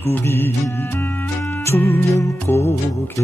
미국이 죽는 고개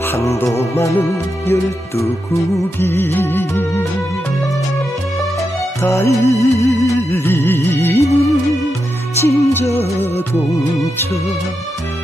한동안은 열두 굽이 달리는 진자동차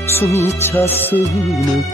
숨이 차서 느낀다.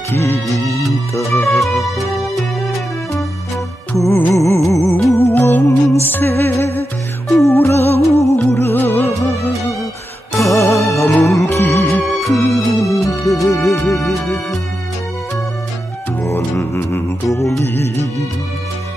구원세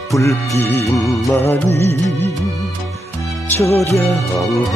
불빛만이 저량하구나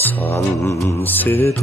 산새도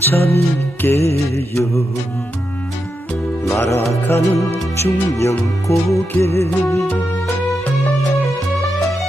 잠이 깨어 날아가는 중령고개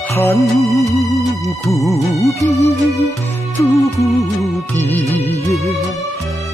한 굽이 두 굽이에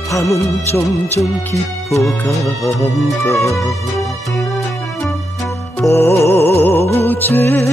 밤은 점점 깊어간다. 어젯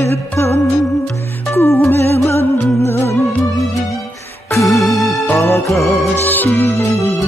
아가씨를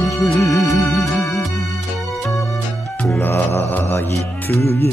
라이트에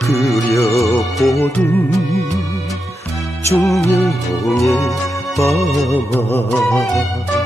그려보는 중령의 밤아